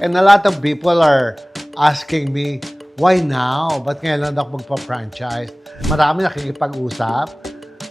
And a lot of people are asking me, why now? Ba't ngayon lang ako magpa-franchise? Marami nakikipag-usap,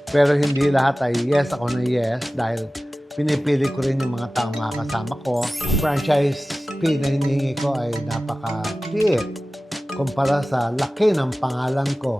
pero hindi lahat ay yes ako na yes dahil pinipili ko rin yung mga taong makakasama ko. Franchise fee na hinihingi ko ay napaka-liit kumpara sa laki ng pangalan ko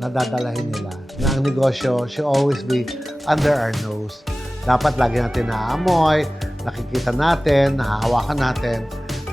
na dadalahin nila. Na ang negosyo should always be under our nose. Dapat lagi natin naamoy, nakikita natin, nahahawakan natin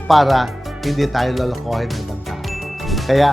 para hindi tayo lolokohin ng ibang tao. Kaya,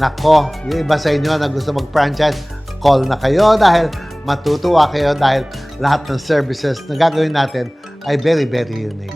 nako, yung iba sa inyo na gusto mag-franchise, call na kayo dahil matutuwa kayo dahil lahat ng services na gagawin natin ay very, very unique.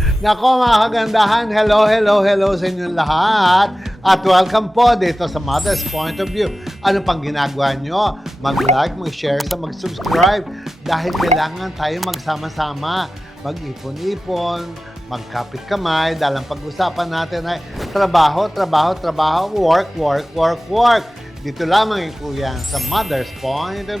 Nako mga kagandahan, hello, hello, hello sa inyong lahat. At welcome po dito sa Mother's Point of View. Ano pang ginagawa nyo? Mag-like, mag-share, sa mag-subscribe. Dahil kailangan tayo magsama-sama. Mag-ipon-ipon, magkapit kamay. Dahil ang pag-usapan natin ay trabaho, trabaho, trabaho, work, work, work, work. Dito lamang ito yan sa Mother's Point of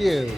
View.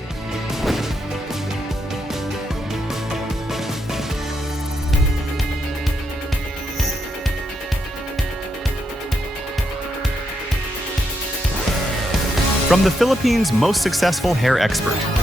From the Philippines' most successful hair expert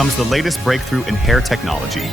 comes the latest breakthrough in hair technology.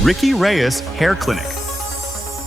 Ricky Reyes Hair Clinic,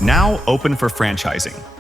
now open for franchising.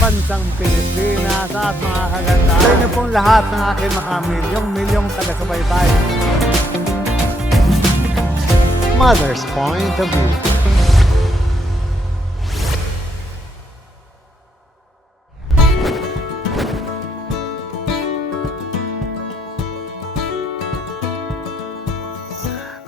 Bansang Pilipinas at mga kaganda. Sa inyo pong lahat ng aking mga milyong-milyong taga-subaybay. Mother's Point of View.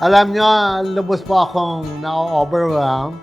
Alam nyo, lubos po akong na-overwhelm.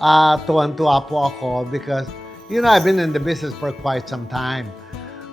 Uh, tuwan-tuwa po ako because, you know, I've been in the business for quite some time.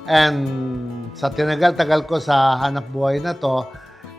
And sa tinagal-tagal ko sa hanap buhay na to,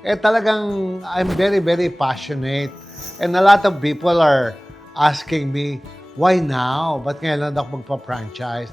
eh talagang I'm very, very passionate. And a lot of people are asking me, why now? Ba't ngayon lang ako magpa-franchise?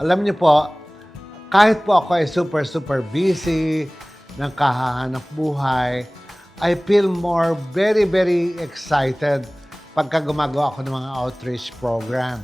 Alam niyo po, kahit po ako ay super, super busy ng kahahanap buhay, I feel more very, very excited pagka gumagawa ako ng mga outreach program.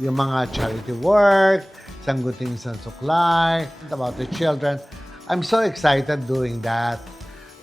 Yung mga charity work, sangguting sa suklay, about the children. I'm so excited doing that.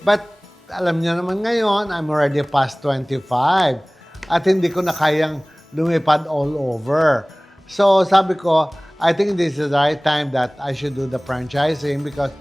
But alam niyo naman ngayon, I'm already past 25 at hindi ko na kayang lumipad all over. So sabi ko, I think this is the right time that I should do the franchising because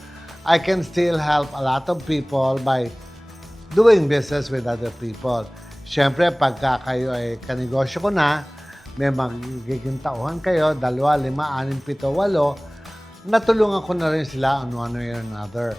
I can still help a lot of people by doing business with other people. Siyempre, pagka kayo ay kanegosyo ko na, may magiging tauhan kayo, dalawa, lima, anim, pito, walo, natulungan ko na rin sila on one way or another.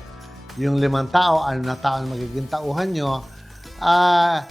Yung limang tao, ano na tao ang magiging tauhan nyo, ah,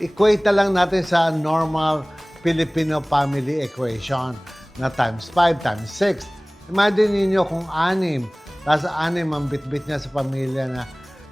equate na lang natin sa normal Filipino family equation na times 5, times 6. Imagine niyo kung anim, tapos anim ang bitbit niya sa pamilya na,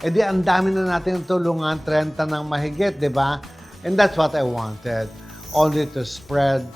eh di ang dami na natin tulungan, 30 ng mahigit, di ba? And that's what I wanted. Only to spread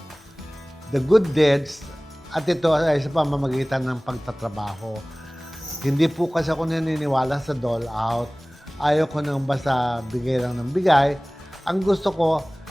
the good deeds at ito ay sa pamamagitan ng pagtatrabaho. Hindi po kasi ako naniniwala sa dole out. Ayaw ko nang basta bigay lang ng bigay. Ang gusto ko,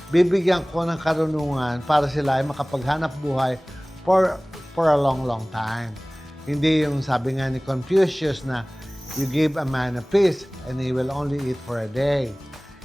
bibigyan ko ng karunungan para sila ay makapaghanap buhay for, for a long, long time. Hindi yung sabi nga ni Confucius na you give a man a piece and he will only eat for a day.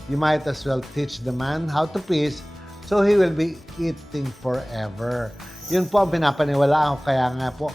You might as well teach the man how to fish so he will be eating forever. Yun po ang pinapaniwalaan ko. Kaya nga po,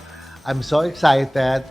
I'm so excited.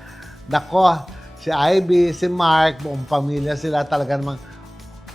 Nako, si Ivy, si Mark, buong pamilya sila talaga namang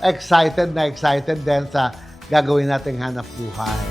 excited na excited din sa gagawin nating hanap buhay.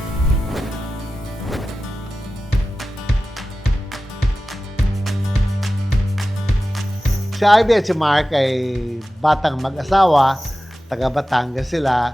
Si Ivy at si Mark ay batang mag-asawa, taga Batangas sila.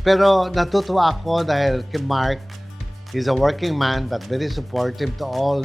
Pero natutuwa ako dahil kay Mark, he's a working man but very supportive to all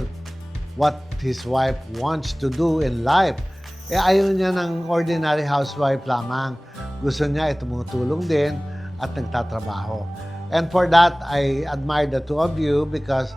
what his wife wants to do in life. Eh, ayaw niya ng ordinary housewife lamang. Gusto niya ay tumutulong din at nagtatrabaho. And for that, I admire the two of you because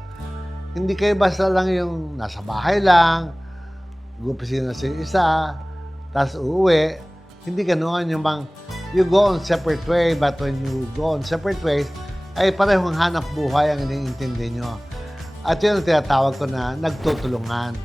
hindi kayo basta lang yung nasa bahay lang, gupisina sa isa, tapos uuwi. Hindi ganoon yung bang you go on separate way, but when you go on separate ways, ay parehong hanap buhay ang iniintindi nyo. At yun ang tinatawag ko na nagtutulungan.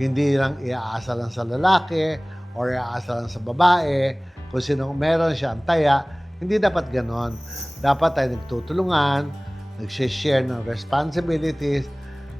Hindi lang iaasa lang sa lalaki or iaasa lang sa babae. Kung sino meron siya ang taya, hindi dapat ganon. Dapat ay nagtutulungan, nag-share ng responsibilities.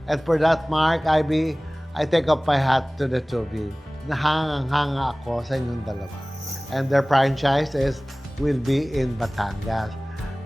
And for that, Mark, Ivy, I take off my hat to the two of you. Nahangang-hanga ako sa inyong dalawa. And their franchise is will be in Batangas.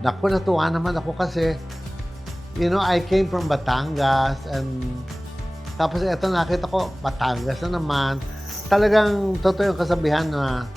Naku, natuwa naman ako kasi you know, I came from Batangas and tapos eto nakita ko, Batangas na naman. Talagang totoo yung kasabihan na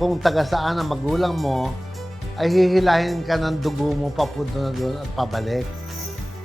kung taga saan ang magulang mo, ay hihilahin ka ng dugo mo papunta na doon at pabalik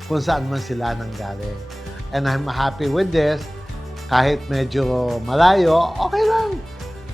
kung saan man sila nanggaling. And I'm happy with this. Kahit medyo malayo, okay lang.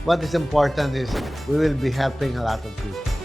What is important is we will be helping a lot of people.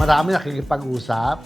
marami nakikipag-usap,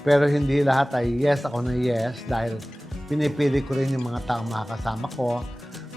pero hindi lahat ay yes ako na yes dahil pinipili ko rin yung mga taong makakasama ko.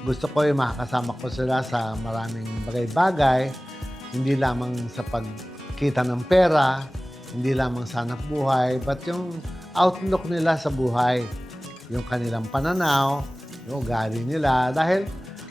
Gusto ko yung makakasama ko sila sa maraming bagay-bagay, hindi lamang sa pagkita ng pera, hindi lamang sa hanap buhay, but yung outlook nila sa buhay, yung kanilang pananaw, yung ugali nila. Dahil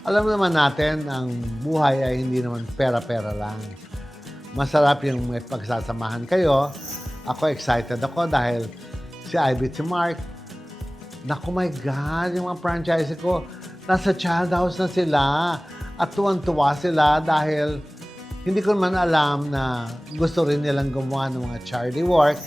alam naman natin, ang buhay ay hindi naman pera-pera lang masarap yung may pagsasamahan kayo. Ako excited ako dahil si Ivy si Mark, naku my God, yung mga franchise ko, nasa child house na sila. At tuwan-tuwa sila dahil hindi ko man alam na gusto rin nilang gumawa ng mga charity work.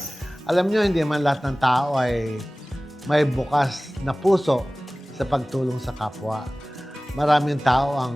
Alam nyo, hindi man lahat ng tao ay may bukas na puso sa pagtulong sa kapwa. Maraming tao ang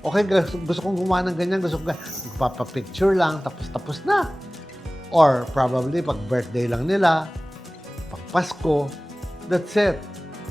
okay, gusto, kong gumawa ng ganyan, gusto ko magpapapicture lang, tapos tapos na. Or probably pag birthday lang nila, pag Pasko, that's it.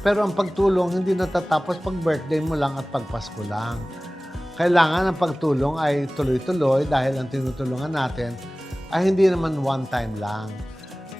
Pero ang pagtulong hindi natatapos pag birthday mo lang at pag Pasko lang. Kailangan ang pagtulong ay tuloy-tuloy dahil ang tinutulungan natin ay hindi naman one time lang.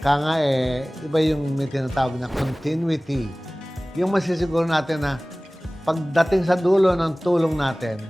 Kaya nga eh, iba yung may tinatawag na continuity. Yung masisiguro natin na pagdating sa dulo ng tulong natin,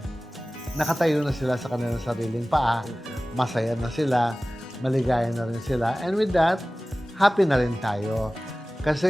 nakatayo na sila sa kanilang sariling paa, masaya na sila, maligaya na rin sila. And with that, happy na rin tayo. Kasi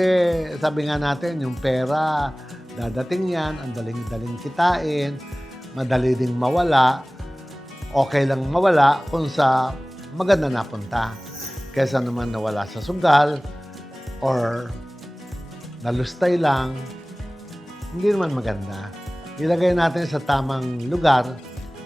sabi nga natin, yung pera, dadating yan, ang daling-daling kitain, madali ding mawala, okay lang mawala kung sa maganda napunta. Kesa naman nawala sa sugal or nalustay lang, hindi naman maganda. Ilagay natin sa tamang lugar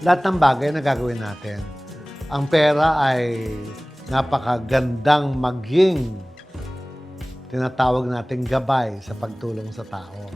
lahat ng bagay na gagawin natin. Ang pera ay napakagandang maging tinatawag nating gabay sa pagtulong sa tao.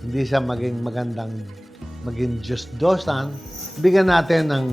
Hindi siya maging magandang maging just dosan. Bigyan natin ng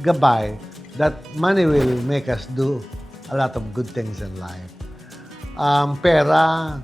gabay that money will make us do a lot of good things in life. Ang pera,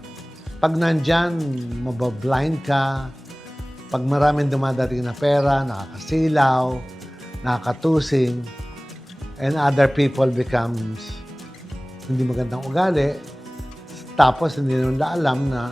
pag nandyan, mabablind ka, pag maraming dumadating na pera, nakakasilaw, nakakatusing, and other people becomes hindi magandang ugali, tapos hindi nila alam na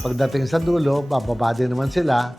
pagdating sa dulo, bababa din naman sila,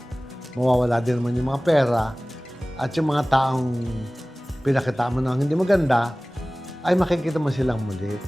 mawawala din naman yung mga pera, at yung mga taong pinakita mo na hindi maganda, ay makikita mo silang muli.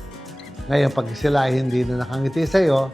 Ngayon, pag sila ay hindi na nakangiti sa'yo,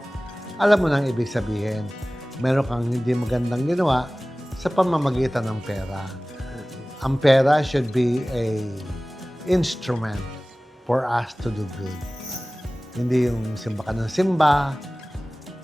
alam mo na ang ibig sabihin. Meron kang hindi magandang ginawa sa pamamagitan ng pera. Ang pera should be a instrument for us to do good. Hindi yung simba ka ng simba,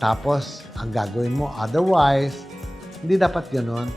tapos ang gagawin mo otherwise, hindi dapat ganun.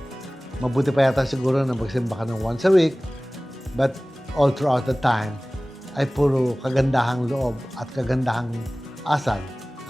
Mabuti pa yata siguro na magsimba ka ng once a week, but all throughout the time, ay puro kagandahang loob at kagandahang asal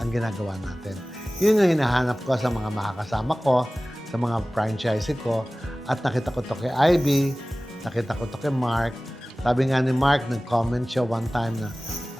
ang ginagawa natin. Yun yung hinahanap ko sa mga makakasama ko, sa mga franchise ko. At nakita ko to kay Ivy, nakita ko to kay Mark. Sabi nga ni Mark, nag-comment siya one time na,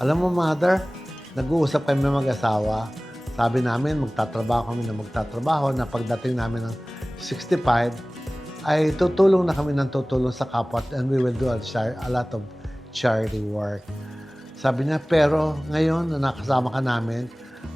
alam mo, mother, nag-uusap kami mag-asawa. Sabi namin, magtatrabaho kami na magtatrabaho na pagdating namin ng 65, ay tutulong na kami ng tutulong sa kapwa and we will do a lot of charity work. Sabi niya, pero ngayon na nakasama ka namin,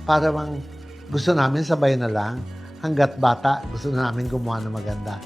para bang gusto namin sabay na lang. Hanggat bata, gusto na namin gumawa ng maganda.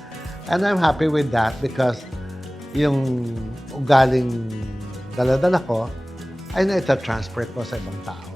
And I'm happy with that because yung ugaling daladala ko ay naita-transfer ko sa ibang tao.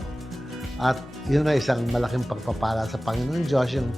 At yun na isang malaking pagpapala sa Panginoon Diyos, yung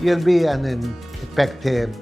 you'll be an effective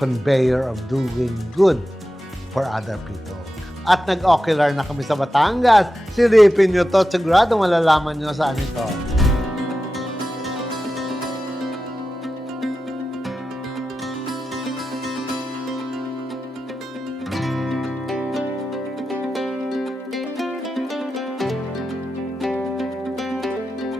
conveyor of doing good for other people. At nag-ocular na kami sa Batangas. Silipin nyo to. Sigurado malalaman nyo saan ito.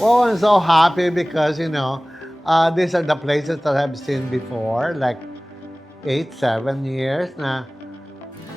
Oh, I'm so happy because, you know, uh, these are the places that I've seen before, like eight, seven years na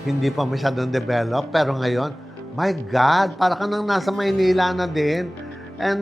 hindi pa masyadong develop. Pero ngayon, my God, para ka nang nasa Maynila na din. And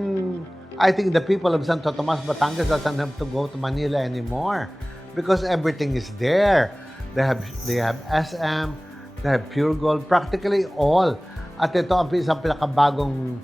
I think the people of Santo Tomas, Batangas doesn't have to go to Manila anymore because everything is there. They have, they have SM, they have Pure Gold, practically all. At ito ang isang pinakabagong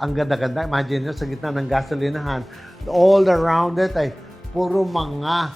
ang ganda-ganda. Imagine nyo, sa gitna ng gasolinahan, all around it ay puro mga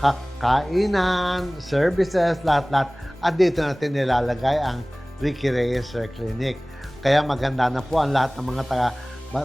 kakainan, services, lahat-lahat. At dito natin nilalagay ang Ricky Reyes Hair Clinic. Kaya maganda na po ang lahat ng mga taga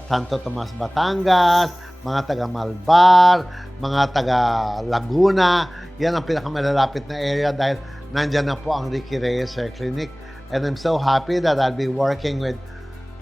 Santo Tomas, Batangas, mga taga Malbar, mga taga Laguna. Yan ang pinakamalalapit na area dahil nandyan na po ang Ricky Reyes Hair Clinic. And I'm so happy that I'll be working with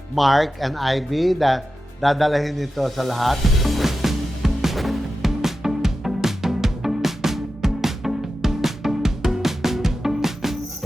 Mark and Ivy na dadalahin ito sa lahat.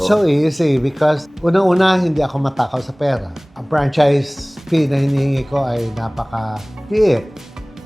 So easy because unang-una hindi ako matakaw sa pera. Ang franchise fee na hinihingi ko ay napaka-liit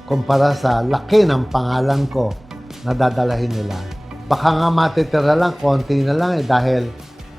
kumpara sa laki ng pangalan ko na dadalahin nila. Baka nga matitira lang, konti na lang eh dahil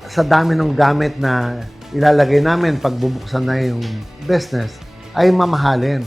sa dami ng gamit na ilalagay namin pag bubuksan na yung business ay mamahalin.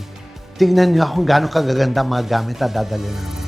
Tingnan nyo kung gaano kagaganda mga gamit na dadali namin.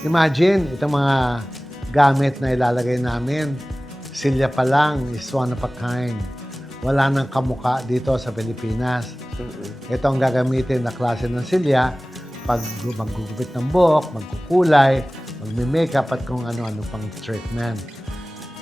Imagine, itong mga gamit na ilalagay namin, silya pa lang is one of a kind. Wala nang kamuka dito sa Pilipinas. Ito ang gagamitin na klase ng silya pag maggugupit ng buhok, magkukulay, magme-makeup at kung ano-ano pang treatment.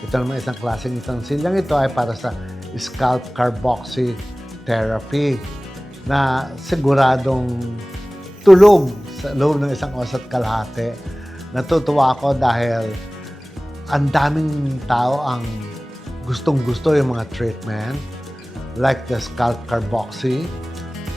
Ito naman isang klaseng itong silyang ito ay para sa scalp carboxy therapy na siguradong tulog sa loob ng isang oras at kalahati. Natutuwa ako dahil ang daming tao ang gustong-gusto yung mga treatment like the scalp carboxy.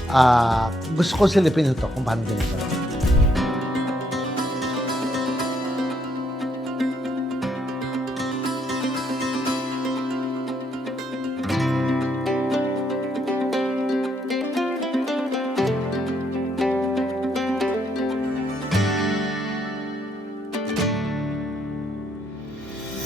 Ah, gusto ko silipin ito kung paano ganito.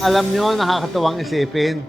Alam nyo, nakakatuwang isipin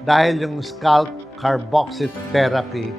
dahil yung scalp carboxy therapy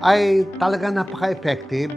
ay talaga napaka-effective.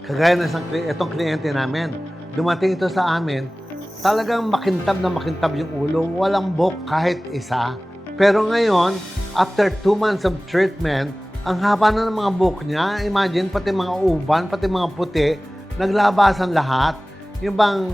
Kagaya ng isang, itong kliyente namin, dumating ito sa amin, talagang makintab na makintab yung ulo, walang buhok kahit isa. Pero ngayon, after two months of treatment, ang haba na ng mga buhok niya, imagine, pati mga uban, pati mga puti, naglabasan lahat. Yung bang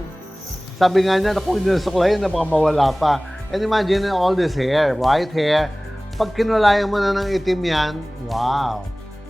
sabi nga niya, kung sinusuklayin na baka mawala pa. And imagine all this hair, white hair. Pag kinulayan mo na ng itim yan, wow.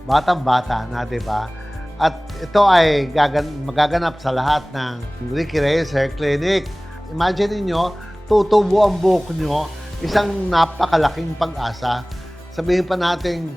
Batang-bata na, di ba? At ito ay gagan- magaganap sa lahat ng Ricky Reyes Hair Clinic. Imagine niyo tutubo ang buhok nyo, isang napakalaking pag-asa. Sabihin pa natin,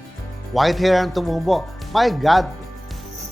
white hair ang tumubo. My God,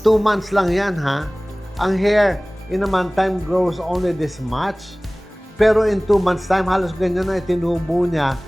two months lang yan, ha? Ang hair, in a month time, grows only this much. Pero in two months time, halos ganyan na itinubo niya.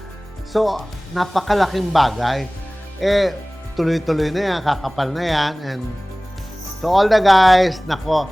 So, napakalaking bagay. Eh, tuloy-tuloy na yan, kakapal na yan. And to all the guys, nako,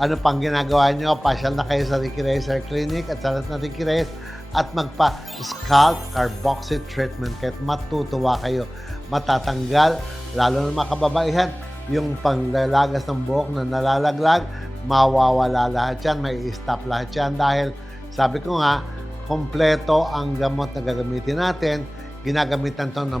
ano pang ginagawa nyo, pasyal na kayo sa Ricky Reyes Clinic at sa lahat ng Ricky Reyes at magpa-scalp carboxy treatment kahit matutuwa kayo. Matatanggal, lalo na mga kababaihan, yung panglalagas ng buhok na nalalaglag, mawawala lahat yan, may stop lahat yan dahil sabi ko nga, kompleto ang gamot na gagamitin natin. Ginagamitan to ng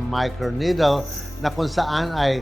microneedle na kung saan ay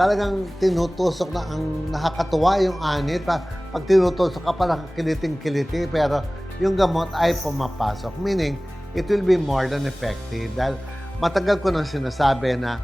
talagang tinutusok na ang nakakatuwa yung anit. Pa- Pag tinutusok ka parang kiliting-kiliti pero yung gamot ay pumapasok. Meaning, it will be more than effective dahil matagal ko nang sinasabi na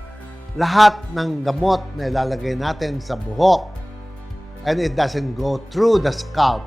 lahat ng gamot na ilalagay natin sa buhok and it doesn't go through the scalp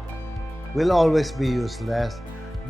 will always be useless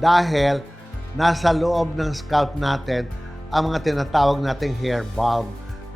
dahil nasa loob ng scalp natin ang mga tinatawag nating hair bulb.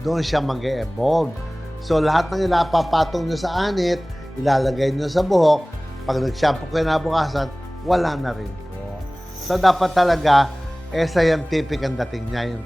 Doon siya mag evolve So, lahat ng ilapapatong nyo sa anit, ilalagay nyo sa buhok, pag nag-shampoo kayo nabukasan, wala na rin po. So, dapat talaga, eh, scientific ang dating niya, yung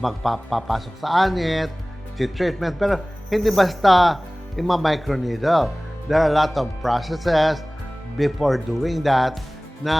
magpapasok sa anit, si treatment, pero hindi basta ima-microneedle. There are a lot of processes before doing that na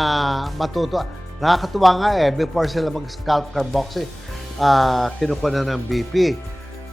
matuto. Nakakatuwa nga eh, before sila mag-scalp carboxy, uh, kinukuha na ng BP.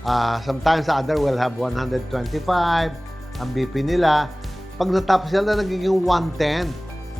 Ah, sometimes the other will have 125 ang BP nila. Pag natapos sila, nagiging 110.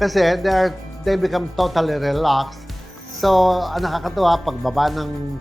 Kasi they, are, they become totally relaxed. So, ang nakakatuwa, pagbaba ng,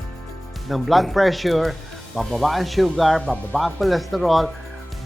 ng blood pressure, bababa ang sugar, bababa ang cholesterol,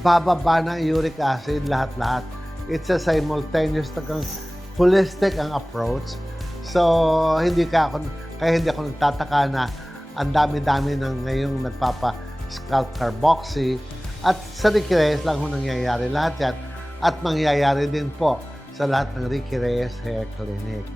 bababa na uric acid, lahat-lahat. It's a simultaneous, tagang holistic ang approach. So, hindi ka ako, kaya hindi ako nagtataka na ang dami-dami ng ngayong nagpapa scalp carboxy at sa Ricky Reyes lang ho nangyayari lahat yan at mangyayari din po sa lahat ng Ricky Reyes Hair Clinic.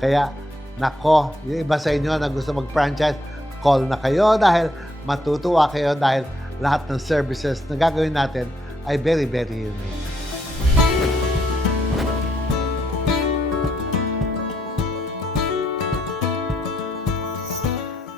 Kaya, nako, yung iba sa inyo na gusto mag-franchise, call na kayo dahil matutuwa kayo dahil lahat ng services na gagawin natin ay very, very unique.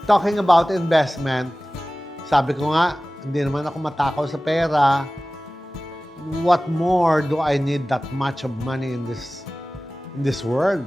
Talking about investment, sabi ko nga, hindi naman ako matakaw sa pera. What more do I need that much of money in this in this world?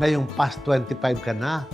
Ngayong past 25 ka na.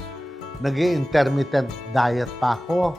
nag intermittent diet pa ako.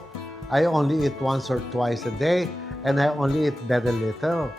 I only eat once or twice a day and I only eat very little.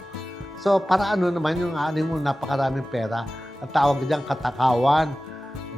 So, para ano naman yung ani mo napakaraming pera? Ang tawag diyan katakawan.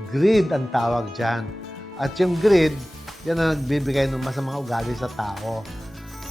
Greed ang tawag diyan. At yung greed, yan ang nagbibigay ng masamang ugali sa tao.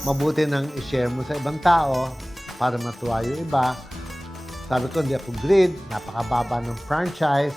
Mabuti nang i-share mo sa ibang tao para matuwa yung iba. Sabi ko, hindi ako greed, napakababa ng franchise,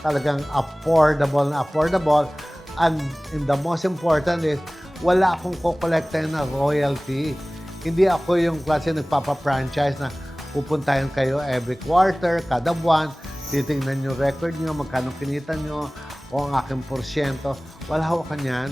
talagang affordable na affordable. And in the most important is, wala akong kukolektahin na royalty. Hindi ako yung klase nagpapa-franchise na pupuntahan kayo every quarter, kada buwan, titingnan yung record nyo, magkano kinita nyo, o ang aking porsyento. Wala ako kanyan.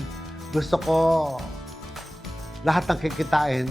Gusto ko lahat ng kikitain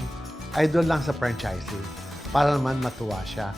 ay doon lang sa franchising para naman matuwa siya.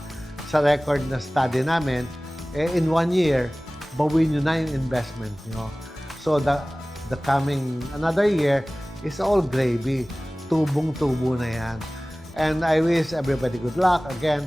Sa record na study namin, eh, in one year, bawin nyo na yung investment nyo. So, the, the coming another year is all gravy. Tubong-tubo na yan. And I wish everybody good luck. Again,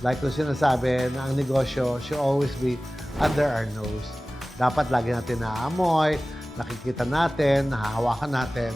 like ko sinasabi, na ang negosyo should always be under our nose. Dapat lagi natin naamoy, nakikita natin, nahahawakan natin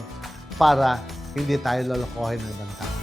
para hindi tayo lolokohin ng ibang tao.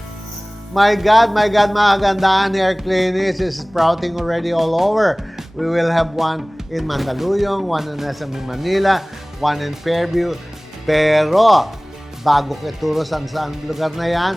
My God, my God, mga kagandaan hair clinics is sprouting already all over. We will have one in Mandaluyong, one in SM Manila, one in Fairview. Pero, bago kayo turo saan saan lugar na yan,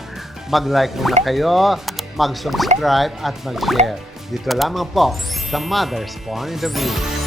mag-like muna kayo, mag-subscribe at mag-share. Dito lamang po sa Mother's Point of View.